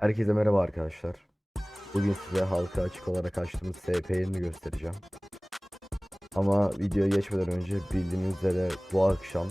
Herkese merhaba arkadaşlar. Bugün size halka açık olarak açtığımız SP'ni göstereceğim. Ama videoya geçmeden önce bildiğiniz üzere bu akşam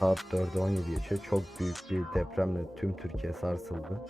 saat 4'e 17 geçe çok büyük bir depremle tüm Türkiye sarsıldı.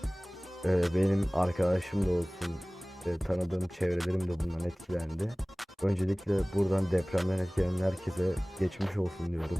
Ee, benim arkadaşım da olsun, işte tanıdığım çevrelerim de bundan etkilendi. Öncelikle buradan depremden etkilenen herkese geçmiş olsun diyorum.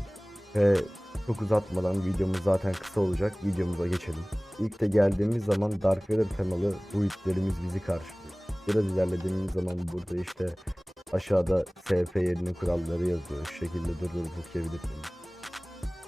Ve çok uzatmadan videomuz zaten kısa olacak. Videomuza geçelim. İlk de geldiğimiz zaman Dark Vader temalı bu itlerimiz bizi karşılıyor. Biraz ilerlediğimiz zaman burada işte aşağıda SP yerinin kuralları yazıyor. Şu şekilde durdurup okuyabilirsiniz.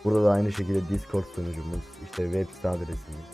Burada da aynı şekilde Discord sunucumuz, işte web site adresimiz,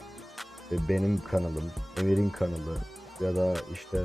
benim kanalım, Emir'in kanalı ya da işte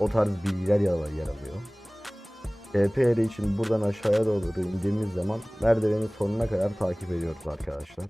o tarz bilgiler yer yer alıyor. TPR için buradan aşağıya doğru indiğimiz zaman merdivenin sonuna kadar takip ediyoruz arkadaşlar.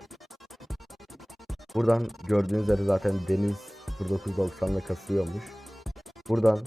Buradan gördüğünüz üzere zaten deniz 0990'da kasıyormuş. Buradan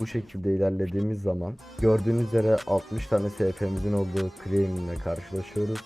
bu şekilde ilerlediğimiz zaman gördüğünüz üzere 60 tane SP'mizin olduğu claim ile karşılaşıyoruz.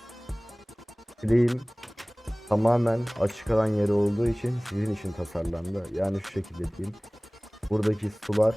Claim tamamen açık alan yeri olduğu için sizin için tasarlandı. Yani şu şekilde diyeyim. Buradaki sular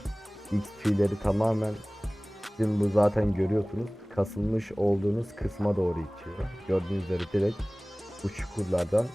XP'leri tamamen sizin bu zaten görüyorsunuz kasılmış olduğunuz kısma doğru itiyor. Gördüğünüz üzere direkt bu çukurlardan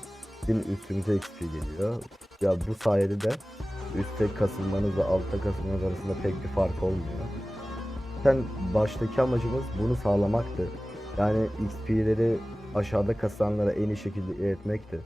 sizin üstünüze XP geliyor. Ya bu sayede de üstte kasılmanızla altta kasılmanız arasında pek bir fark olmuyor. Zaten baştaki amacımız bunu sağlamaktı. Yani XP'leri aşağıda kasılanlara en iyi şekilde iletmekti.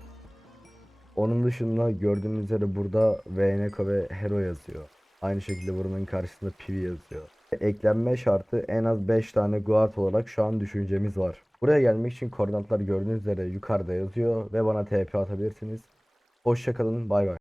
Onun dışında gördüğünüz üzere burada VNK ve Hero yazıyor. Aynı şekilde buranın karşısında PV yazıyor. Eklenme şartı en az 5 tane guard olarak şu an düşüncemiz var. Buraya gelmek için koordinatlar gördüğünüz üzere yukarıda yazıyor ve bana TP atabilirsiniz. Hoşçakalın bay bay.